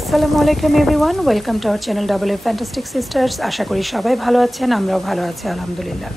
আসসালামু আলাইকুম everyone, welcome to our channel double A fantastic sisters. আশা করি সবাই ভালো আছেন, আমরাও ভালো আছি, আলহামদুলিল্লাহ।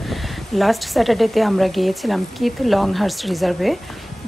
লাস্ট স্যাটারডেতে আমরা গিয়েছিলাম কিথ লং হার্স রিজার্ভে,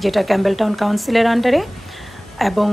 যেটা ক্যাম্বেলটাউন কাউন্সিলের আন্ডারে। এবং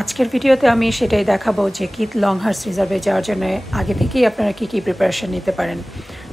আজকের ভিডিওতে আমি সেটাই দেখাবো যে কিথ লং হার্স রিজার্ভে যাওয়ার জন্য আগে থেকেই আপনারা কী কী প্রিপারেশন নিতে পারেন।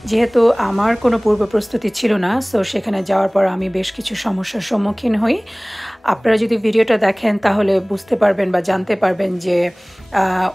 যেহেতু আমার কোনো পূর্ব প্রস্তুতি ছিল না সো সেখানে যাওয়ার পর আমি বেশ কিছু সমস্যার সম্মুখীন হই। আপনারা যদি ভিডিওটা দেখেন, তাহলে বুঝতে পারবেন বা জানতে পারবেন যে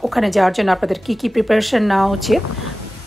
ওখানে যাওয়ার জন্য আপনাদের কী কী প্রিপারেশন নেওয়া উচিত।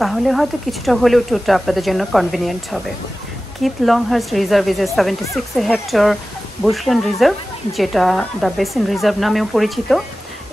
তাহলে হয়তো কিছুটা হলেও টুরটা আপনাদের জন্য কনভিনিয়েন্ট হবে। Keith Longhurst reserve is a seventy six hectare bushland reserve যেটা দ্য বেসিন রিজার্ভ নামেও পরিচিত।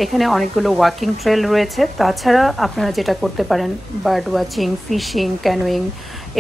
এখানে অনেকগুলো ওয়াকিং ট্রেল রয়েছে। তাছাড়া আপনারা যেটা করতে পারেন বার্ড ওয়াচিং ফিশিং ক্যানোয়িং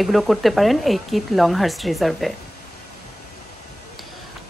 এগুলো করতে পারেন এই কিথ লংহার্স রিজার্ভে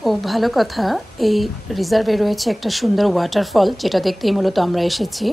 ও, ভালো কথা। এই রিজার্ভে রয়েছে একটা সুন্দর ওয়াটারফল যেটা দেখতেই মূলত আমরা এসেছি।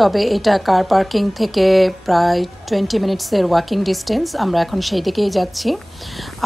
তবে এটা কার পার্কিং থেকে প্রায় টোয়েন্টি মিনিটসের ওয়াকিং ডিস্টেন্স আমরা এখন সেই দিকেই যাচ্ছি।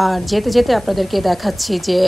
আর যেতে যেতে আপনাদেরকে দেখাচ্ছি যে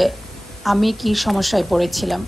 আমি কি সমস্যায় পড়েছিলাম।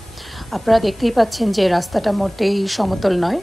আপনারা দেখতেই পাচ্ছেন যে রাস্তাটা মোটেই সমতল নয়,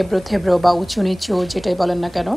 এবড়ো থেবড়ো বা উঁচু নিচু যেটাই বলেন না কেন।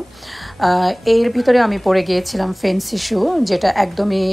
এর ভিতরে আমি পড়ে গিয়েছিলাম ফেন্সি শু, যেটা একদমই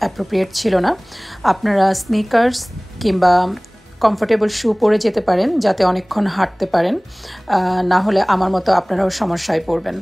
অ্যাপ্রোপ্রিয়েট ছিল না। আপনারা স্নিকার্স কিংবা কমফোর্টেবল শু পরে যেতে পারেন, যাতে অনেকক্ষণ হাঁটতে পারেন। না হলে আমার মতো আপনারাও সমস্যায় পড়বেন।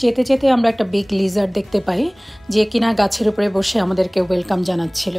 যেতে যেতে আমরা একটা বিগ লিজার দেখতে পাই, যে কিনা গাছের উপরে বসে আমাদেরকে ওয়েলকাম জানাচ্ছিল।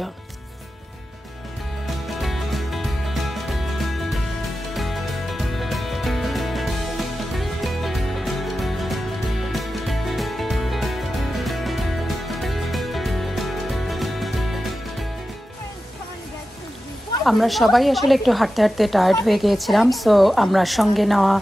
আমরা সবাই আসলে একটু হাঁটতে হাঁটতে টায়ার্ড হয়ে গিয়েছিলাম সো আমরা সঙ্গে নেওয়া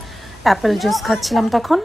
অ্যাপেল জুস খাচ্ছিলাম তখন।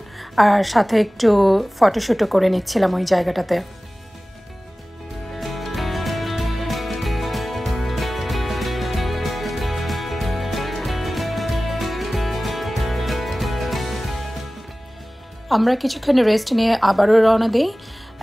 আর সাথে একটু ফটোশ্যুটও করে নিচ্ছিলাম ওই জায়গাটাতে। আমরা কিছুক্ষণ রেস্ট নিয়ে আবারও রওনা দিই।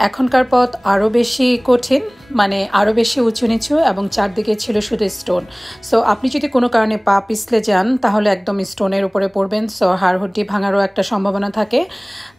এখনকার পথ আরও বেশি কঠিন মানে আরও বেশি উঁচু নিচু এবং চারদিকে ছিল শুধু স্টোন সো আপনি যদি কোনো কারণে পা পিছলে যান, তাহলে একদম স্টোনের উপরে পড়বেন। সো হাড়হুড্ডি ভাঙারও একটা সম্ভাবনা থাকে।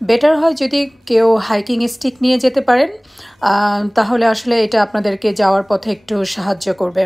বেটার হয় যদি কেউ হাইকিং স্টিক নিয়ে যেতে পারেন তাহলে আসলে এটা আপনাদেরকে যাওয়ার পথে একটু সাহায্য করবে।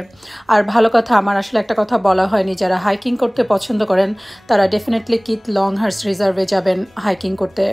আর ভালো কথা, আমার আসলে একটা কথা বলা হয়নি, যারা হাইকিং করতে পছন্দ করেন, তারা ডেফিনেটলি কিথ লং হার্স রিজার্ভে যাবেন হাইকিং করতে।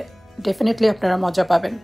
ডেফিনেটলি আপনারা মজা পাবেন।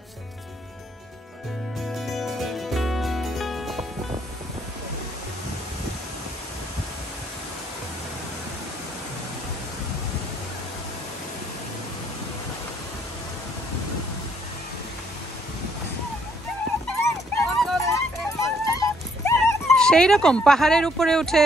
সেই রকম পাহাড়ের উপরে উঠে।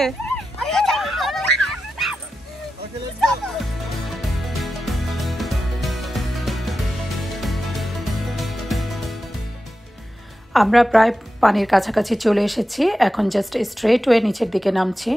আমরা প্রায় পানির কাছাকাছি চলে এসেছি। এখন জাস্ট স্ট্রেট ওয়ে নিচের দিকে নামছি।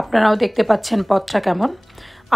আপনারাও দেখতে পাচ্ছেন পথটা কেমন।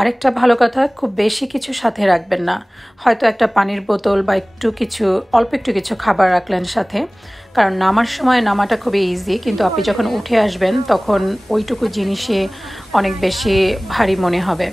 আরেকটা ভালো কথা, খুব বেশি কিছু সাথে রাখবেন না। হয়তো একটা পানির বোতল বা একটু কিছু, অল্প একটু কিছু খাবার রাখলেন সাথে। কারণ নামার সময় নামাটা খুবই ইজি কিন্তু আপনি যখন উঠে আসবেন, তখন ওইটুকু জিনিসই অনেক বেশি ভারী মনে হবে।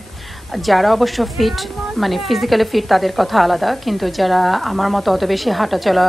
যারা অবশ্য ফিট মানে ফিজিক্যালি ফিট তাদের কথা আলাদা, কিন্তু যারা আমার মতো অত বেশি হাঁটাচলা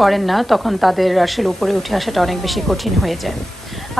করেন না, তখন তাদের আসলে উপরে উঠে আসাটা অনেক বেশি কঠিন হয়ে যায়।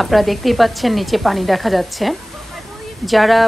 আপনারা দেখতেই পাচ্ছেন, নিচে পানি দেখা যাচ্ছে। যারা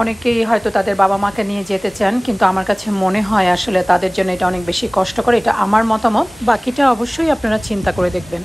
অনেকেই হয়তো তাদের বাবা মাকে নিয়ে যেতে চান, কিন্তু আমার কাছে মনে হয় আসলে তাদের জন্য এটা অনেক বেশি কষ্টকর, এটা আমার মতামত। বাকিটা অবশ্যই আপনারা চিন্তা করে দেখবেন।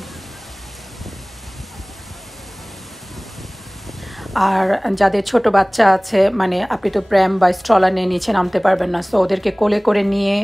আর যাদের ছোট বাচ্চা আছে মানে আপনি তো প্র্যাম বা স্ট্রলার নিয়ে নিচে নামতে পারবেন না সো ওদেরকে কোলে করে নিয়ে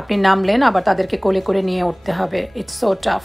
আপনি নামলেন, আবার তাদেরকে কোলে করে নিয়ে উঠতে হবে। ইটস সো টাফ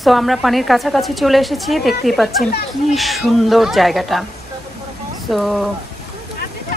সো আমরা পানির কাছাকাছি চলে এসেছি, দেখতেই পাচ্ছেন কি সুন্দর জায়গাটা। সো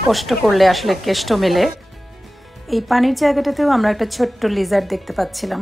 কষ্ট করলে আসলে কেষ্ট মেলে। এই পানির জায়গাটাতেও আমরা একটা ছোট্ট লিজার দেখতে পাচ্ছিলাম।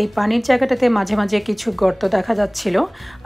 এই পানির জায়গাটাতে মাঝে মাঝে কিছু গর্ত দেখা যাচ্ছিল,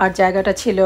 আর জায়গাটা ছিল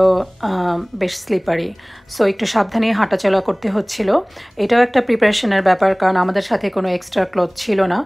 বেশ স্লিপারি সো একটু সাবধানে হাঁটাচলা করতে হচ্ছিল। এটাও একটা প্রিপারেশনের ব্যাপার, কারণ আমাদের সাথে কোনো এক্সট্রা ক্লথ ছিল না।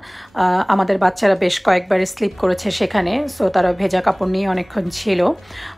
আমাদের বাচ্চারা বেশ কয়েকবার স্লিপ করেছে সেখানে সো তারা ভেজা কাপড় নিয়ে অনেকক্ষণ ছিল।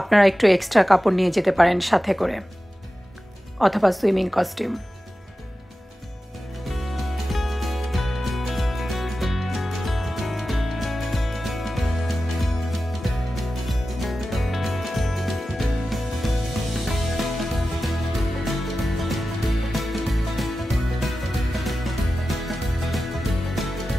আপনারা একটু এক্সট্রা কাপড় নিয়ে যেতে পারেন সাথে করে। অথবা swimming costume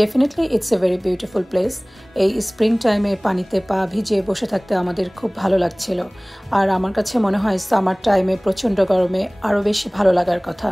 definitely it's a very beautiful place এই স্প্রিং টাইমে পানিতে পা ভিজিয়ে বসে থাকতে আমাদের খুব ভালো লাগছিল। আর আমার কাছে মনে হয় সামার টাইমে প্রচণ্ড গরমে আরও বেশি ভালো লাগার কথা।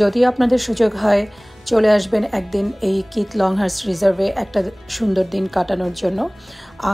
যদি আপনাদের সুযোগ হয়, চলে আসবেন একদিন এই কিথ লংহার্স রিজার্ভে একটা সুন্দর দিন কাটানোর জন্য।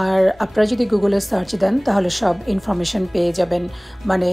আর আপনারা যদি গুগলে সার্চ দেন, তাহলে সব ইনফরমেশন পেয়ে যাবেন। মানে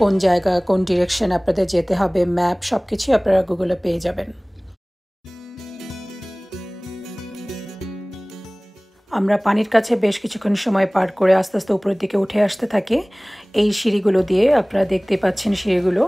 কোন জায়গা, কোন ডিরেকশন আপনাদের যেতে হবে ম্যাপ সব কিছুই আপনারা গুগলে পেয়ে যাবেন। আমরা পানির কাছে বেশ কিছুক্ষণ সময় পার করে আস্তে আস্তে উপরের দিকে উঠে আসতে থাকি। এই সিঁড়িগুলো দিয়ে আপনারা দেখতে পাচ্ছেন সিঁড়িগুলো।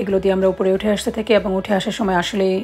এগুলো দিয়ে আমরা উপরে উঠে আসতে থাকি এবং উঠে আসার সময় আসলেই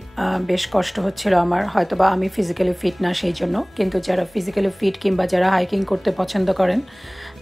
বেশ কষ্ট হচ্ছিল আমার। হয়তো বা আমি ফিজিক্যালি ফিট না সেই জন্য, কিন্তু যারা ফিজিক্যালি ফিট কিংবা যারা হাইকিং করতে পছন্দ করেন,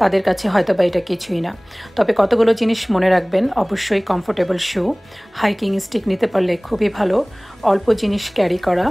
তাদের কাছে হয়তো বা এটা কিছুই না। তবে কতগুলো জিনিস মনে রাখবেন, অবশ্যই কমফোর্টেবল শু হাইকিং স্টিক নিতে পারলে খুবই ভালো। অল্প জিনিস ক্যারি করা।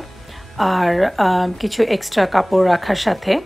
আর কিছু এক্সট্রা কাপড় রাখার সাথে।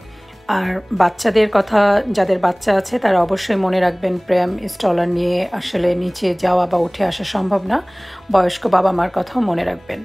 আর বাচ্চাদের কথা, যাদের বাচ্চা আছে, তারা অবশ্যই মনে রাখবেন, প্রেম স্টলার নিয়ে আসলে নিচে যাওয়া বা উঠে আসা সম্ভব না। বয়স্ক বাবা মার কথাও মনে রাখবেন।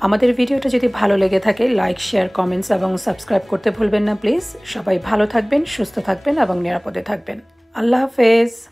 আমাদের ভিডিওটা যদি ভালো লেগে থাকে লাইক শেয়ার কমেন্টস এবং সাবস্ক্রাইব করতে ভুলবেন না প্লিজ সবাই ভালো থাকবেন, সুস্থ থাকবেন এবং নিরাপদে থাকবেন। আল্লাহ হাফেজ।